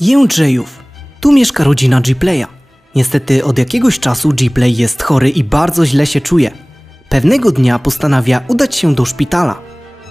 Jędrzejów. Tu mieszka rodzina G-Playa. Niestety od jakiegoś czasu G-Play jest chory i bardzo źle się czuje. Pewnego dnia postanawia udać się do szpitala.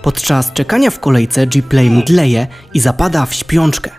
Podczas czekania w kolejce G-Play mdleje i zapada w śpiączkę.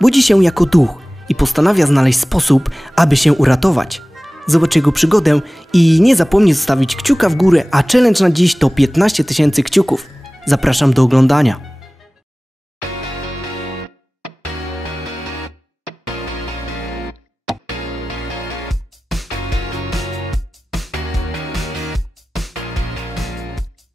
Budzi się jako duch i postanawia znaleźć sposób, aby się uratować. Zobacz jego przygodę i nie zapomnij zostawić kciuka w górę, a challenge na dziś to 15 tysięcy kciuków. Zapraszam do oglądania.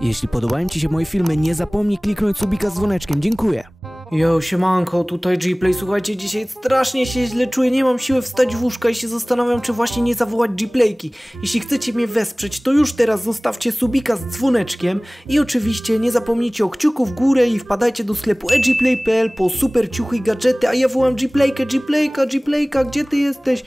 Jeśli podobają Ci się moje filmy, nie zapomnij kliknąć subika z dzwoneczkiem. Dziękuję. Yo, siemanko, tutaj G-Play. Słuchajcie, dzisiaj strasznie się źle czuję, nie mam siły wstać w łóżka i się zastanawiam, czy właśnie nie zawołać G-Playki. Jeśli chcecie mnie wesprzeć, to już teraz zostawcie subika z dzwoneczkiem i oczywiście nie zapomnijcie o kciuku w górę i wpadajcie do sklepu egplay.pl po super ciuchy i gadżety, a ja wołam G-Playkę, G-Playka, G-Playka, gdzie ty jesteś?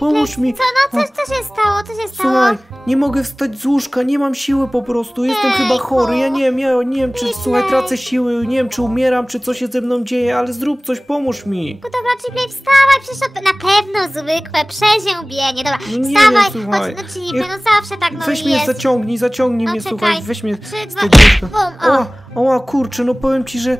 Pomóż mi. Co, no co, co się stało? Co się stało? Słuchaj, nie mogę wstać z łóżka, nie mam siły po prostu, jestem chyba chory, ja nie wiem, ja nie wiem czy, słuchaj, tracę siły, nie wiem czy umieram, czy co się ze mną dzieje, ale zrób coś, pomóż mi. No dobra, Ciplej, wstawaj, przecież to na pewno zwykłe przeziębienie. Dobra, No nie wstawaj, wiem, słuchaj. chodź, no Ja- no zawsze tak no Weź mnie, jest. zaciągnij, zaciągnij No mnie, czekaj. słuchaj, weź mnie Trzy, z dwa, tego bum, o. O, kurczę, no powiem ci, że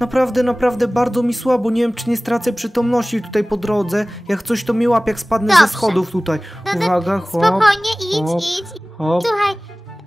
naprawdę, naprawdę bardzo mi słabo, nie wiem czy nie stracę przytomności tutaj po drodze, jak coś to mnie łap, jak spadnę ze Dobrze. schodów tutaj. No, no, Uwaga, hop, Spokojnie, idź, hop, idź. hop. Słuchaj,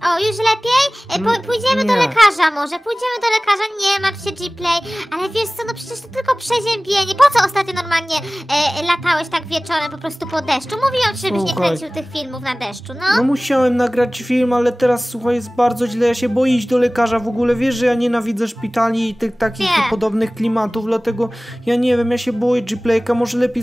o, już lepiej? E, po, Mm, pójdziemy do nie. lekarza może, pójdziemy do lekarza, nie martw się G-Play, ale wiesz co, no przecież to tylko przeziębienie. Po co ostatnio normalnie e, latałeś tak wieczorem po prostu po deszczu? Mówiłam ci, żebyś nie Słuchaj. kręcił tych filmów na deszczu, no. No musiałem nagrać film, ale teraz słuchaj, jest bardzo źle, ja się boję iść do lekarza, w ogóle wiesz, że ja nienawidzę szpitali i tych takich Wiem. podobnych klimatów, dlatego ja nie wiem, ja się boję G-Playka, może lepiej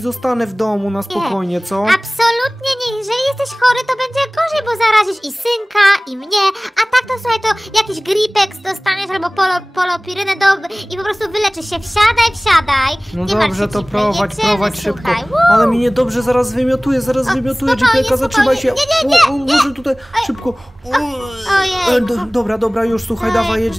zostanę w domu na spokojnie, co? Absolutnie nie. Jeżeli jesteś chory, to będzie gorzej, bo zarazisz i synka, i mnie. A tak to słuchaj, to jakiś gripek dostaniesz albo polo, polopirynę do, i po prostu wyleczysz się. Wsiadaj, wsiadaj. No nie dobrze, to Ciplej, prowadź, prowadź szybko. Woo! Ale mi niedobrze, zaraz wymiotuje, zaraz O, wymiotuje G-Playka, zatrzymaj się. Nie, nie, O, o, Może tutaj, szybko. Ojej. E, do, dobra, dobra, już słuchaj, dawaj, jedź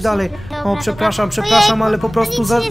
dalej. O, przepraszam, przepraszam, ale po prostu za... nie.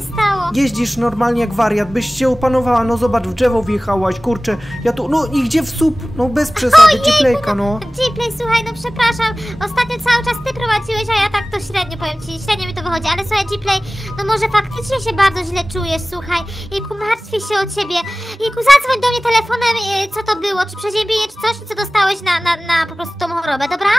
Jeździsz normalnie jak wariat, byś się opanowała, no zobacz, w drzewo wjechałaś, kurczę, ja tu, no i gdzie w słup, no bez przesady, G-Playka, no. Gplay, słuchaj, no przepraszam, ostatnio cały czas ty prowadziłeś, a ja tak to średnio powiem ci, średnio mi to wychodzi, ale słuchaj, Gplay, no może faktycznie się bardzo źle czujesz, słuchaj, Jejku, martwię się o ciebie, Jejku, zadzwoń do mnie telefonem, e, co to było, czy przeziębienie, czy coś, co dostałeś na, na, na po prostu tą chorobę, dobra?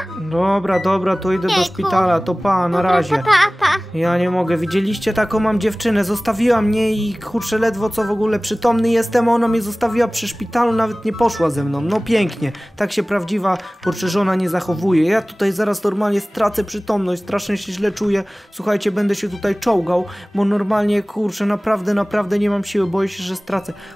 Dobra, dobra, to idę do Jejku. szpitala, to pa, na razie. Pa, pa, pa. Ja nie mogę, widzieliście taką mam dziewczynę, zostawiła mnie i kurczę ledwo co w ogóle przytomny jestem, ona mnie zostawiła przy szpitalu, nawet nie poszła ze mną, no pięknie, tak się prawdziwa kurczę żona nie zachowuje, ja tutaj zaraz normalnie stracę przytomność, strasznie się źle czuję, słuchajcie, będę się tutaj czołgał, bo normalnie kurczę, naprawdę, naprawdę nie mam siły, boję się, że stracę.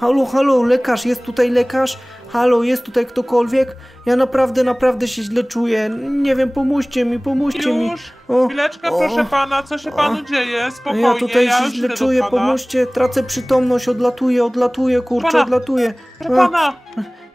Halo, halo, lekarz, jest tutaj lekarz? Halo, jest tutaj ktokolwiek? Ja naprawdę, naprawdę się źle czuję, nie wiem, pomóżcie mi, pomóżcie mi. Już, O, chwileczkę, o. proszę pana, co się panu dzieje? Spokojnie, Ja tutaj się już źle czuję, pana. pomóżcie, tracę przytomność, odlatuję, odlatuję, kurczę, Pana, odlatuję. Proszę pana,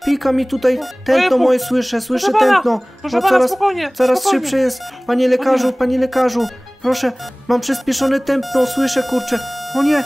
Pika mi tutaj, tętno moje słyszę, słyszę proszę pana, tętno. proszę No pana, coraz, spokojnie, coraz spokojnie. szybsze jest. Panie lekarzu, nie. panie lekarzu, proszę, mam przyspieszone tętno, słyszę, kurczę. O nie!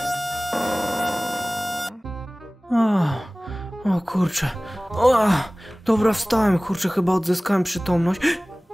Ach, O kurczę. O, dobra, wstałem, kurczę, chyba odzyskałem przytomność.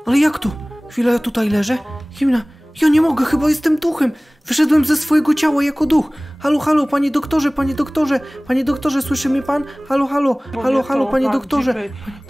Ale jak to? Chwilę, ja tutaj leżę? Himna, ja nie mogę, chyba jestem duchem. Wyszedłem ze swojego ciała jako duch. Halo, halo, panie doktorze, panie doktorze, panie doktorze, słyszy mnie pan? Halo, halo, halo, halo, panie pan doktorze.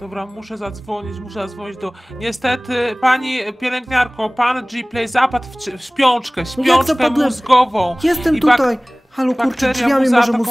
Dobra, muszę zadzwonić, muszę zadzwonić do... Niestety, pani pielęgniarko, pan G-Play zapadł w, w śpiączkę, śpiączkę zapadłem? mózgową. Jestem tutaj. Halo, kurczę, drzwiami mu może mu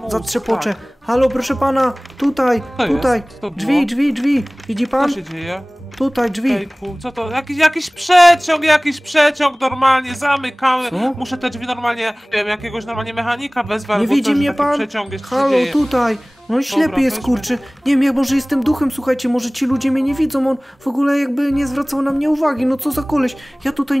zatrzepoczę. Halo, proszę pana, tutaj, jest? tutaj. Było? Drzwi, drzwi, drzwi. Widzi Co pan? się dzieje? Tutaj drzwi. Ejku, co to? Jakiś, jakiś przeciąg, jakiś przeciąg normalnie, zamykamy. Co? Muszę te drzwi normalnie, nie wiem, jakiegoś normalnie mechanika wezwać, Nie bo widzi też mnie taki pan? przeciąg jest, co się Halo, dzieje. tutaj. No ślepy jest, weźmy. kurczy. Nie wiem, ja może jestem duchem, słuchajcie, może ci ludzie mnie nie widzą, on w ogóle jakby nie zwracał na mnie uwagi, no co za koleś. Ja tutaj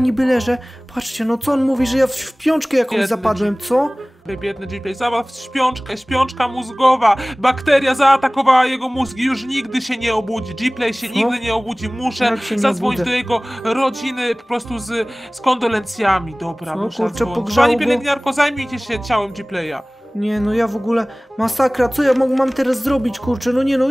niby leżę, patrzcie, no co on mówi, że ja w, w piączkę jakąś Biedny zapadłem, co? Biedny Gplay, zobacz, śpiączkę, śpiączka mózgowa. Bakteria zaatakowała jego mózg i już nigdy się nie obudzi. Gplay się Co? nigdy nie obudzi. Muszę Jak się nie zadzwonić obudzę? do jego rodziny po prostu z, z kondolencjami. Dobra, Co, muszę kurczę, zadzwonić. pogrzało Pani go? pielęgniarko, zajmijcie się ciałem Gplaya. Nie, no ja w ogóle masakra, co ja mam teraz zrobić, kurczę, no nie, no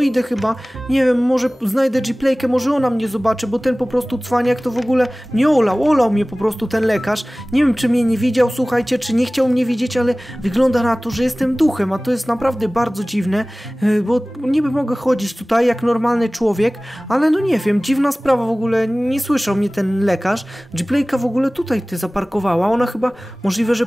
idę chyba, nie wiem, może znajdę G-Playkę, może ona mnie zobaczy, bo ten po prostu cwaniak to w ogóle mnie olał, olał mnie po prostu ten lekarz, nie wiem, czy mnie nie widział, słuchajcie, czy nie chciał mnie widzieć, ale wygląda na to, że jestem duchem, a to jest naprawdę bardzo dziwne, yy, bo niby mogę chodzić tutaj jak normalny człowiek, ale no nie wiem, dziwna sprawa w ogóle, nie słyszał mnie ten lekarz, G-Playka w ogóle tutaj ty zaparkowała, ona chyba, możliwe, że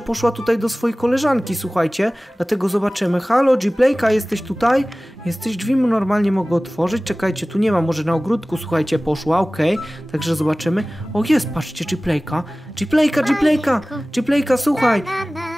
poszła tutaj do swojej koleżanki, słuchajcie, Dlatego zobaczymy. Halo, G-Playka, jesteś tutaj? Jesteś drzwi normalnie mogę otworzyć. Czekajcie, tu nie ma, może na ogródku, słuchajcie, poszła, okej. Także zobaczymy. O, jest, patrzcie, G-Playka. G-Playka, G-Playka, G-Playka, słuchaj.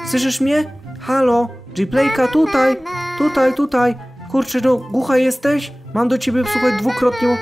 Słyszysz mnie? Halo, G-Playka, tutaj, tutaj, tutaj. Kurczę, no, głucha jesteś? Mam do ciebie, słuchaj, dwukrotnie...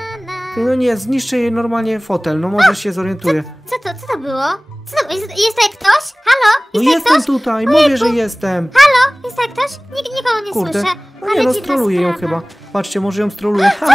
No nie, zniszczę jej normalnie fotel, no może się zorientuję. Co to, co to było? Co to, jest, jest tutaj ktoś? Halo? No Jest tutaj jestem ktoś? tutaj, mówię, że jestem. Halo? Jest tutaj ktoś? Nik, nikogo nie Kurde. słyszę. No Ale nie, no stroluję ją chyba. Patrzcie, może ją stroluję. Ha,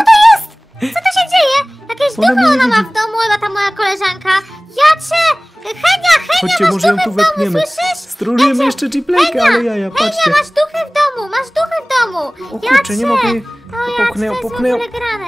Co to się dzieje? Jakieś Ona nie ona ma widzi. w domu, chyba ta moja koleżanka. Jacie! Henia, Henia, Chodźcie, masz może ją duchy tu w domu, wepniemy. słyszysz? Strolujemy jeszcze G-Playkę, ale jaja, patrzcie. Henia, masz duchy w domu, masz duchy w domu. O kurczę, nie mogę jej... O, ja, Popchnę ją, co to jest popchnę ją.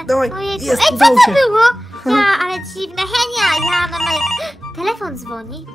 Dawaj, Ojejku. jest, Ej, co udało to się. było? Ja, ale dziwne. Henia, ja. Telefon dzwoni.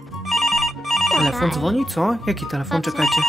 Telefon dzwoni, co? Jaki telefon? Patrzcie. Czekajcie.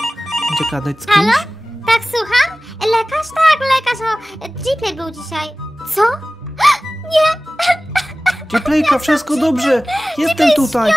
Będzie gadać z Halo? kimś? Tak, słucham? Lekarz? Tak, lekarz. O, Jeepie był dzisiaj. Co? G-Playka, wszystko dobrze. Jestem tutaj.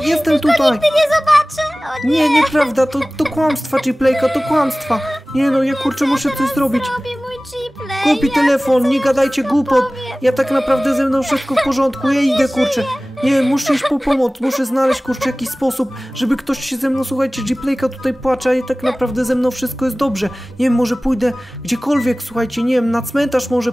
Jestem tutaj. Ty nie zobaczę. O, nie. Nie, nieprawda, to, to kłamstwa, G-Playka, to kłamstwa. Nie no, ja kurczę, muszę coś zrobić. Robi mój Jeepley. Kupi telefon, nie gadajcie głupot. Ja tak naprawdę ze mną wszystko w porządku, ja idę kurczę. Nie, muszę iść po pomoc, muszę znaleźć kurczę jakiś sposób, żeby ktoś się ze mną, słuchajcie, G-Playka tutaj płacze i tak naprawdę ze mną wszystko jest dobrze. Nie wiem, może pójdę gdziekolwiek, słuchajcie, nie wiem, na cmentarz może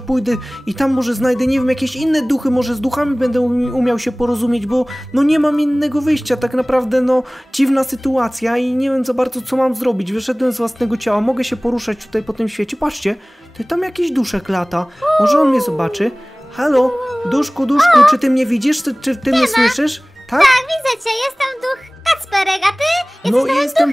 pójdę i tam może znajdę, nie wiem, jakieś inne duchy, może z duchami będę umi- umiał się porozumieć, bo no nie mam innego wyjścia, tak naprawdę no dziwna sytuacja i nie wiem za bardzo co mam zrobić. Wyszedłem z własnego ciała, mogę się poruszać tutaj po tym świecie, patrzcie, to tam jakiś duszek lata, może on mnie zobaczy. Halo, duszku, duszku, czy ty mnie widzisz, czy, czy ty mnie słyszysz? Tak? Tak, widzę cię, jestem duch Kacperek, a ty jesteś No nowym jestem,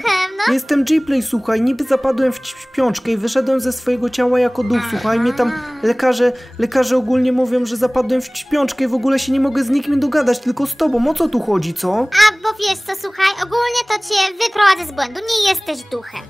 duchem, no. jestem G-Play, słuchaj, niby zapadłem w śpiączkę i wyszedłem ze swojego ciała jako duch, słuchaj, mnie tam lekarze, lekarze ogólnie mówią, że zapadłem w śpiączkę i w ogóle się nie mogę z nikim dogadać, tylko z tobą, o co tu chodzi, co? A, bo wiesz co, słuchaj, ogólnie to cię wyprowadzę z błędu, nie jesteś duchem.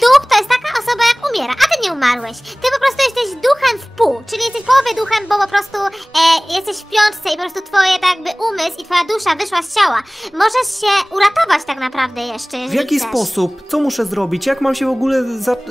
Duch to jest taka osoba jak umiera, a ty nie umarłeś. Ty po prostu jesteś duchem w pół, czyli jesteś połowy duchem, bo po prostu e, jesteś w piątce i po prostu twoje tak jakby umysł i twoja dusza wyszła z ciała. Możesz się uratować tak naprawdę jeszcze, W jaki chcesz. sposób? Co muszę zrobić? Jak mam się w ogóle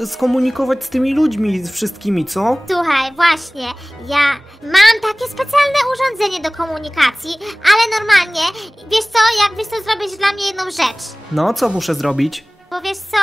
skomunikować z tymi ludźmi, z wszystkimi, co? Słuchaj, właśnie, ja mam takie specjalne urządzenie do komunikacji, ale normalnie, wiesz co, jak wiesz co, zrobić dla mnie jedną rzecz. No, co muszę zrobić? Bo wiesz co,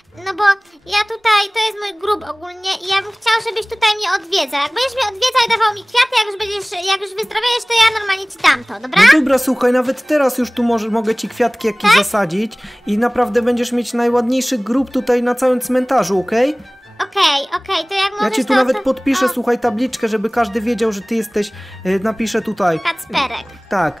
no bo ja tutaj, to jest mój grób ogólnie i ja bym chciał, żebyś tutaj mnie odwiedzał. Jak będziesz mnie odwiedzał i dawał mi kwiaty, jak już będziesz, jak już wyzdrowiejesz, to ja normalnie ci dam to, dobra? No dobra, słuchaj, nawet teraz już tu może, mogę ci kwiatki jakieś Tak? zasadzić i naprawdę będziesz mieć najładniejszy grób tutaj na całym cmentarzu, okej? Okej, okej, to jak Ja możesz ci tu to... nawet to- podpiszę, o, słuchaj, tabliczkę, żeby każdy wiedział, że ty jesteś, y, napiszę tutaj, Kacperek. tak,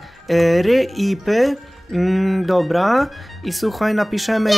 y, ry i py, mm, dobra, i słuchaj, napiszemy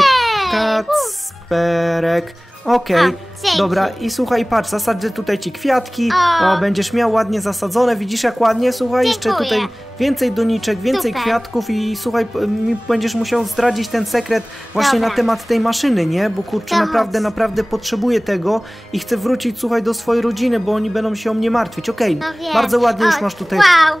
Kacperek, okej, A, dzięki. dobra, i słuchaj, patrz, zasadzę tutaj ci kwiatki, O. o, będziesz miał ładnie zasadzone, widzisz jak ładnie, słuchaj, jeszcze Dziękuję. tutaj więcej doniczek, więcej Super. kwiatków i słuchaj, p- mi będziesz musiał zdradzić ten sekret właśnie Dobra. na temat tej maszyny, nie, bo kurczę, naprawdę, naprawdę potrzebuję tego i chcę wrócić, słuchaj, do swojej rodziny, bo oni będą się o mnie martwić, okej, No wiem. bardzo ładnie już O, masz tutaj wow,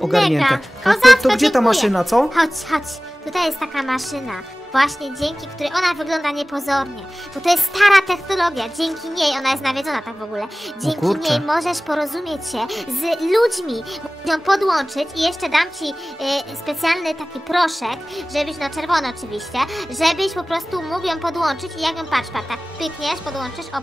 ogarnięte. mega. To, to, Kozacko, to gdzie ta dziękuję. maszyna, co? Chodź, chodź. Tutaj jest taka maszyna. Właśnie dzięki której ona wygląda niepozornie. Bo to jest stara technologia. Dzięki niej ona jest nawiedzona tak w ogóle. Dzięki niej możesz porozumieć się z ludźmi. Ją podłączyć i jeszcze dam ci y, specjalny taki proszek, żebyś, no czerwony oczywiście, żebyś po prostu mógł ją podłączyć i jak ją patrz, patrz, tak pykniesz, podłączysz, o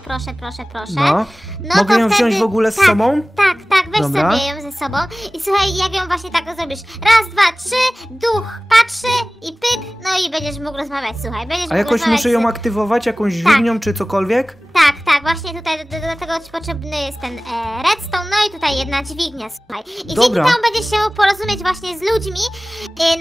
proszę, proszę, proszę. No. No Mogę to ją wziąć wtedy- w ogóle z tak, sobą? Tak, tak, weź Dobra. sobie ją ze sobą i słuchaj, jak ją właśnie tak zrobisz. Raz, dwa, trzy, duch patrzy i pyk, no i będziesz mógł rozmawiać, słuchaj. Będziesz A jakoś muszę ją aktywować, jakąś dźwignią czy cokolwiek? Tak, tak, właśnie tutaj do, do, tego ci potrzebny jest ten e, redstone, no i tutaj jedna dźwignia, słuchaj. I Dobra. dzięki temu będziesz się porozumieć właśnie z ludźmi,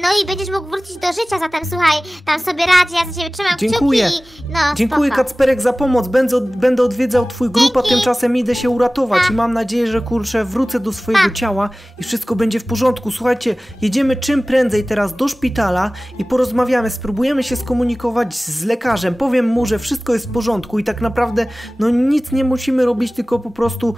no i będziesz mógł wrócić do życia, zatem słuchaj, tam sobie radzi, ja za ciebie trzymam Dziękuję. kciuki no, Dziękuję spoko. Kacperek za pomoc, będę, będę odwiedzał twój grup, a Dzięki. tymczasem idę się uratować Pa. i mam nadzieję, że kurczę wrócę do swojego Pa. ciała i wszystko będzie w porządku. Słuchajcie, jedziemy czym prędzej teraz do szpitala i porozmawiamy, spróbujemy się skomunikować z lekarzem, powiem mu, że wszystko jest w porządku i tak naprawdę no nic nie musimy robić, tylko po prostu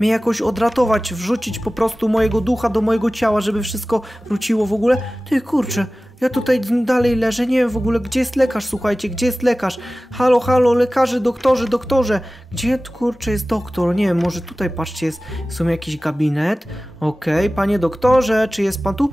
mnie jakoś odratować, wrzucić po prostu mojego ducha do mojego ciała, żeby wszystko wróciło w ogóle. Ty kurczę, ja tutaj dalej leżę, nie wiem w ogóle, gdzie jest lekarz, słuchajcie, gdzie jest lekarz? Halo, halo, lekarze, doktorzy, doktorze, gdzie kurczę jest doktor? Nie wiem, może tutaj, patrzcie, jest w sumie jakiś gabinet. Okej, panie doktorze, czy jest pan tu?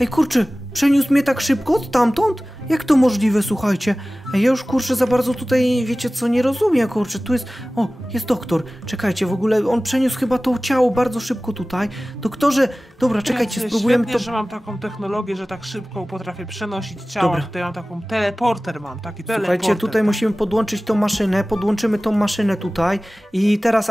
Ej, kurczę, przeniósł mnie tak szybko stamtąd? Jak to możliwe, słuchajcie? Ja już, kurczę, za bardzo tutaj, wiecie co, nie rozumiem, kurczę, tu jest... O, jest doktor, czekajcie, w ogóle on przeniósł chyba to ciało bardzo szybko tutaj. Doktorze, dobra, czekajcie, spróbujemy świetnie, to... że mam taką technologię, że tak szybko potrafię przenosić ciała. Dobra. Tutaj mam taką teleporter mam, taki teleporter. Słuchajcie, tutaj musimy podłączyć tą maszynę, podłączymy tą maszynę tutaj i teraz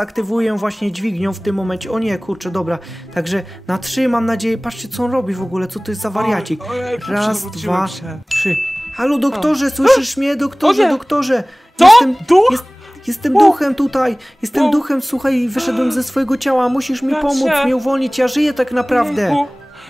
aktywuję właśnie dźwignią w tym momencie. O nie, kurczę, dobra. Także na trzy mam nadzieję, patrzcie co on robi w ogóle, co to jest za wariacik. Oj, ojej, Raz, dwa, się. trzy. Halo doktorze, słyszysz mnie? Doktorze, doktorze. Co? Jestem, Duch? jest, jestem duchem tutaj, jestem duchem, słuchaj, wyszedłem ze swojego ciała, musisz mi pomóc, mnie uwolnić, ja żyję tak naprawdę. Jejku,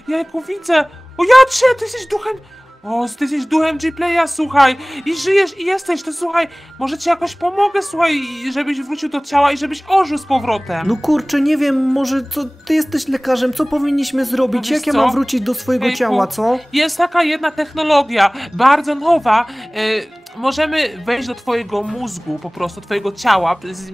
jejku, widzę. O ja ty jesteś duchem. O, ty jesteś duchem G-Playa, słuchaj. I żyjesz i jesteś, to słuchaj. Może ci jakoś pomogę, słuchaj, żebyś wrócił do ciała i żebyś ożył z powrotem. No kurczę, nie wiem, może co, ty jesteś lekarzem, co powinniśmy zrobić? No Jak ja co? mam wrócić do swojego ciała, co? Jest taka jedna technologia, bardzo nowa. y, możemy wejść do twojego mózgu, po prostu twojego ciała,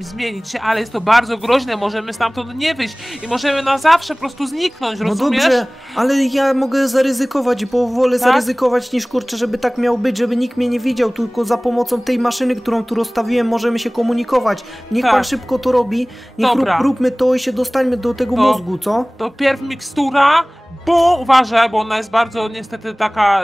zmienić się, ale jest to bardzo groźne, możemy stamtąd nie wyjść i możemy na zawsze po prostu zniknąć, No rozumiesz? dobrze, ale ja mogę zaryzykować, bo wolę Tak? zaryzykować niż kurczę, żeby tak miał być, żeby nikt mnie nie widział, tylko za pomocą tej maszyny, którą tu rozstawiłem, możemy się komunikować. Niech Tak. pan szybko to robi, niech rób, róbmy to i się dostańmy do tego To- mózgu, co? To pierw mikstura, bo uważaj, bo ona jest bardzo niestety taka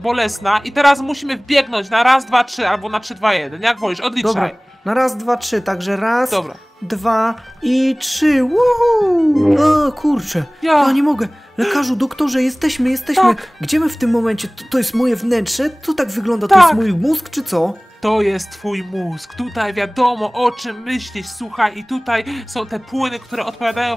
bolesna i teraz musimy wbiegnąć na raz, dwa, trzy albo na trzy, dwa, jeden, jak wolisz, odliczaj. Dobra, na raz, dwa, trzy, także raz, Dobra. dwa i trzy. Woohoo! O kurczę, Ja. ja nie mogę. Lekarzu, doktorze, jesteśmy, jesteśmy. Tak. Gdzie my w tym momencie? To, to jest moje wnętrze? To tak wygląda? To Tak. jest mój mózg, czy co? To jest twój mózg. Tutaj wiadomo o czym myślisz, słuchaj, i tutaj są te płyny, które odpowiadają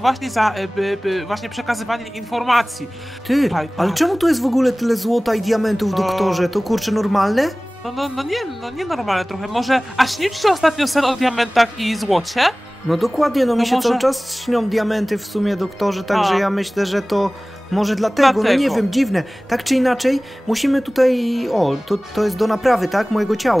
właśnie za e, by, by, właśnie przekazywanie informacji. Ty, ale tak. czemu tu jest w ogóle tyle złota i diamentów, O. doktorze? To kurczę normalne? No, no, no nie, no nienormalne trochę. Może, a śnił ci się ostatnio sen o diamentach i złocie? No dokładnie, no mi No się może- cały czas śnią diamenty w sumie, doktorze, także A. ja myślę, że to może dlatego, no nie Dlatego. wiem, dziwne. Tak czy inaczej, musimy tutaj, o, to, to jest do naprawy, tak, mojego ciała?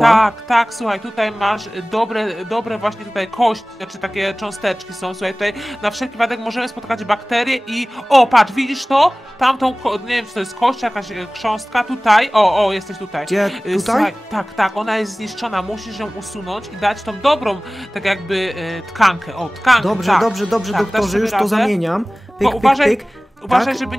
Tak, tak, słuchaj, tutaj masz dobre, dobre właśnie tutaj kości, znaczy takie cząsteczki są, słuchaj, tutaj na wszelki wypadek możemy spotkać bakterie i, o, patrz, widzisz to? Tamtą, nie wiem, czy to jest kość, jakaś y, chrząstka, tutaj, o, o, jesteś tutaj. Gdzie, Y, tutaj? Słuchaj, tak, tak, ona jest zniszczona, musisz ją usunąć i dać tą dobrą, tak jakby y, tkankę, o, tkankę, Dobrze, tak. dobrze, dobrze, tak, doktorze, już to radę? zamieniam. Pyk, Bo pyk, uważaj, pyk. Uważaj, tak? żeby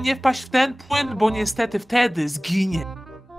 nie wpaść w ten płyn, bo niestety wtedy zginie.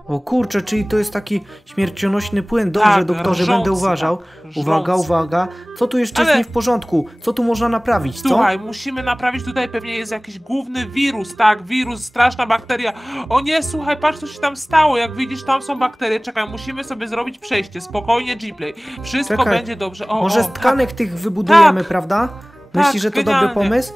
O kurczę, czyli to jest taki śmiercionośny płyn. Dobrze, Tak, doktorze, rżący, będę uważał. tak, Uwaga, uwaga. Co tu jeszcze jest Ale- nie w porządku? Co tu można naprawić, co? Słuchaj, musimy naprawić tutaj pewnie jest jakiś główny wirus, tak, wirus, straszna bakteria. O nie, słuchaj, patrz co się tam stało, jak widzisz, tam są bakterie, czekaj, musimy sobie zrobić przejście, spokojnie, G-Play, wszystko Czekaj, będzie dobrze. O, Może o, z tkanek tych wybudujemy, Tak. prawda? Tak, Myślisz, że to dobry genialnie. pomysł?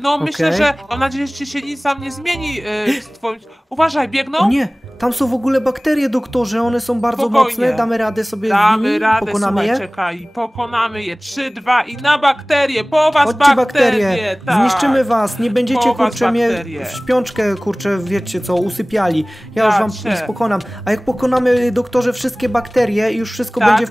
No, myślę, że, mam nadzieję, że ci się nic tam nie zmieni yy, z twoim... Uważaj, biegną? O nie, tam są w ogóle bakterie, doktorze, one są bardzo Spokojnie. mocne, damy radę sobie z Damy nimi, radę, pokonamy słuchaj, je. czekaj, pokonamy je, 3, 2 i na bakterie, po was Chodźcie bakterie, bakterie, tak. zniszczymy was, nie będziecie Po kurczę mnie w śpiączkę kurczę, wiecie co, usypiali. Ja już Ja wam cię. pokonam. A jak pokonamy doktorze wszystkie bakterie i już wszystko Tak. będzie w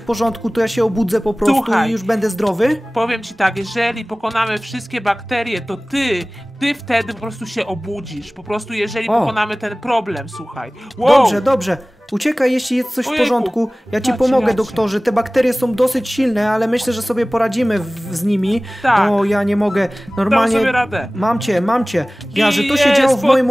porządku, to ja się obudzę po prostu Słuchaj. i już będę zdrowy? Powiem ci tak, jeżeli pokonamy wszystkie bakterie, to ty, ty wtedy po prostu się obudzisz. Po prostu jeżeli O. pokonamy ten problem, słuchaj. Wow. Dobrze, dobrze. Uciekaj, jeśli jest coś w porządku. Ja ci pomogę, doktorze. Te bakterie są dosyć silne, ale myślę, że sobie poradzimy w, z nimi. Tak. O, ja nie mogę. Dam Normalnie. sobie radę. Mam cię, mam cię. Ja, I że to się działo w moim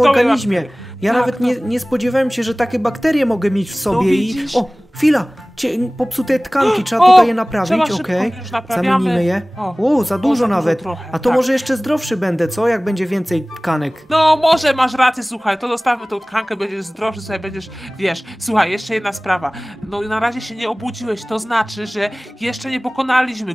organizmie. bakterie. Ja Tak, nawet nie, nie spodziewałem się, że takie bakterie mogę mieć w sobie i. widzisz? O, chwila, cie, popsute tkanki, trzeba O, tutaj je naprawić, okej. naprawiamy. Zamienimy je. O, O, za dużo za dużo nawet. trochę, A to tak. może jeszcze zdrowszy będę, co? Jak będzie więcej tkanek. No, może masz rację, słuchaj, to zostawmy tą tkankę, będziesz zdrowszy, sobie będziesz, wiesz, słuchaj, jeszcze jedna sprawa, no na razie się nie obudziłeś, to znaczy, że jeszcze nie pokonaliśmy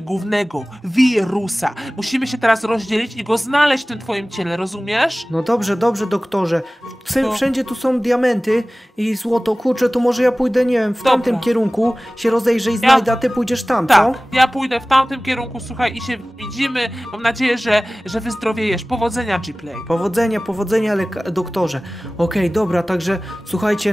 głównego wirusa, musimy się teraz rozdzielić i go znaleźć w tym twoim ciele, rozumiesz? No dobrze, dobrze, doktorze. Wse- No. Wszędzie tu są diamenty i złoto. Kurczę, to może ja pójdę, nie wiem, w Dobra. tamtym kierunku, się rozejrzę i znajdę, a ty pójdziesz tam, Tak, co? ja pójdę w tamtym kierunku, słuchaj, i się widzimy, mam nadzieję, że, że wyzdrowiejesz, powodzenia, G-Play. Powodzenia, powodzenia, doktorze. Okej, dobra, także słuchajcie,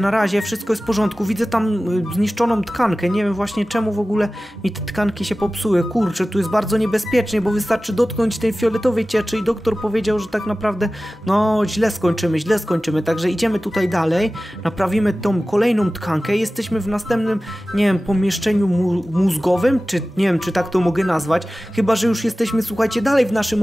na razie wszystko jest w porządku. Widzę tam y, zniszczoną tkankę. Nie wiem właśnie czemu w ogóle mi te tkanki się popsuły. Kurczę, tu jest bardzo niebezpiecznie, bo wystarczy dotknąć tej fioletowej cieczy i doktor powiedział, że tak naprawdę no źle skończymy, źle skończymy. Także idziemy tutaj dalej, naprawimy tą kolejną tkankę. Jesteśmy w następnym, nie wiem, pomieszczeniu mózgowym, czy nie wiem, czy tak to mogę nazwać. Chyba, że już jesteśmy, słuchajcie, dalej w naszym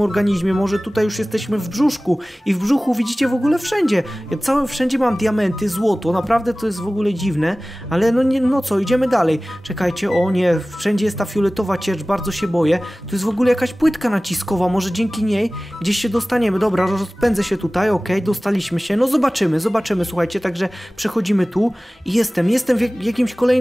organizmie. Może tutaj już jesteśmy w brzuszku i w brzuchu widzicie w ogóle wszędzie. Ja całe wszędzie mam diamenty, złoto. Naprawdę to jest w ogóle dziwne, ale no nie, no co, idziemy dalej. Czekajcie, o nie, wszędzie jest ta fioletowa ciecz, bardzo się boję. To jest w ogóle jakaś płytka naciskowa, może dzięki niej gdzieś się dostaniemy. Dobra, rozpędzę się tutaj, okej, dostaliśmy się. No zobaczymy, zobaczymy, słuchajcie, także przechodzimy tu i jestem, jestem w jak- jakimś kolejnym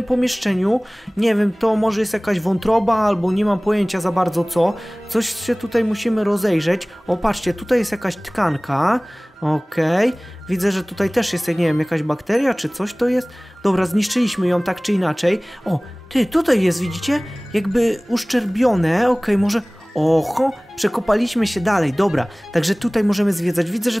pomieszczeniu. Nie wiem, to może jest jakaś wątroba, albo nie mam pojęcia za bardzo co. Coś się tutaj musimy rozejrzeć. O, patrzcie, tutaj jest jakaś tkanka. Okej, widzę, że tutaj też jest, nie wiem, jakaś bakteria czy coś to jest. Dobra, zniszczyliśmy ją tak czy inaczej. O, ty, tutaj jest, widzicie? Jakby uszczerbione. Okej, może... Oho, przekopaliśmy się dalej, dobra. Także tutaj możemy zwiedzać. Widzę, że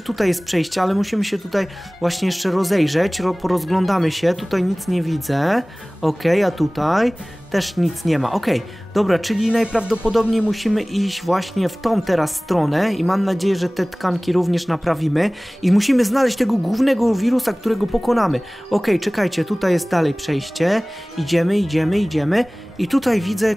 tutaj jest przejście, ale musimy się tutaj właśnie jeszcze rozejrzeć. Ro, porozglądamy się. Tutaj nic nie widzę. Okej, a tutaj też nic nie ma. Okej, dobra, czyli najprawdopodobniej musimy iść właśnie w tą teraz stronę i mam nadzieję, że te tkanki również naprawimy i musimy znaleźć tego głównego wirusa, którego pokonamy. Okej, czekajcie, tutaj jest dalej przejście. Idziemy, idziemy, idziemy i tutaj widzę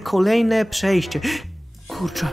kolejne przejście. Kurczę,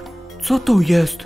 co to jest?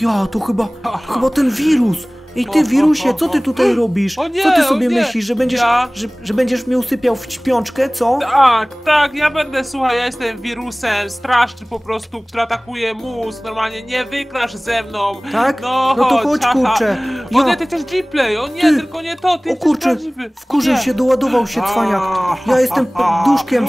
Ja, to chyba, chyba ten wirus. Ej, ty wirusie, co ty tutaj robisz? O nie, co ty o sobie nie. myślisz, że będziesz, Ja- że, że będziesz mnie usypiał w śpiączkę, co? Tak, tak, ja będę, słuchaj, ja jestem wirusem straszny po prostu, który atakuje mózg, normalnie nie wygrasz ze mną. Tak? No, No to chodź, haha. kurczę. O Ja- nie, ty też G-Play, o nie, Ty. tylko nie to, ty O jesteś kurczę, prawdziwy. wkurzył Nie. się, doładował się cwaniak. Ja jestem duszkiem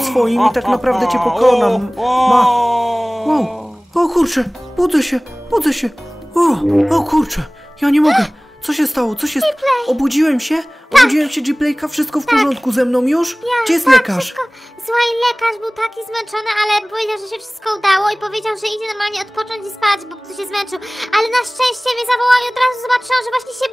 swoim i tak naprawdę cię pokonam. O, Ma... o. Wow. O kurczę, budzę się, budzę się. O, o kurczę, ja nie mogę. Co się stało? Co się... Obudziłem się? Obudziłem się, G-Playka, wszystko w porządku ze mną już? Gdzie jest lekarz? Wszystko... Słuchaj, lekarz był taki zmęczony, ale powiedział, że się wszystko udało i powiedział, że idzie normalnie odpocząć i spać, bo się zmęczył. Ale na szczęście mnie zawołał i od razu zobaczyłam, że właśnie się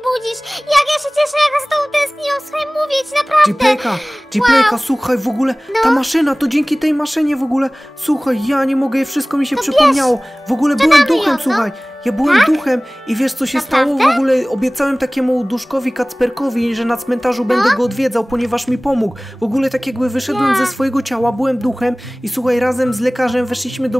budzisz. Jak ja się cieszę, jak ja z tobą tęskniłam. Słuchaj, mówię ci, naprawdę. G-Playka, G-Playka, Wow. słuchaj, w ogóle No. ta maszyna, to dzięki tej maszynie w ogóle, słuchaj, ja nie mogę, wszystko mi się przypomniało. W ogóle byłem damy ją, duchem, no. słuchaj, ja byłem duchem i wiesz co się stało? W Naprawdę? ogóle obiecałem takiemu duszkowi Kacperkowi, że na cmentarzu będę No. go odwiedzał, ponieważ mi pomógł. W ogóle tak jakby wyszedłem ze swojego ciała, byłem duchem i słuchaj, razem z lekarzem weszliśmy do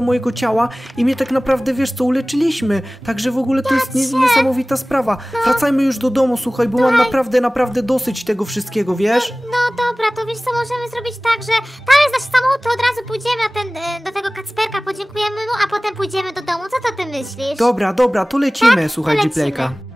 mojego ciała i mnie tak naprawdę, wiesz co, uleczyliśmy. Także w ogóle to jest nie, niesamowita sprawa. No. Wracajmy już do domu, słuchaj, bo mam naprawdę, naprawdę dosyć tego wszystkiego, wiesz? No dobra, to wiesz co, możemy zrobić tak, że tam jest nasz samochód, to od razu pójdziemy na ten, e, do tego Kacperka, podziękujemy mu, a potem pójdziemy do domu. Co to ty myślisz? Dobra, dobra, to lecimy, słuchaj, to lecimy.